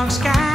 dark sky.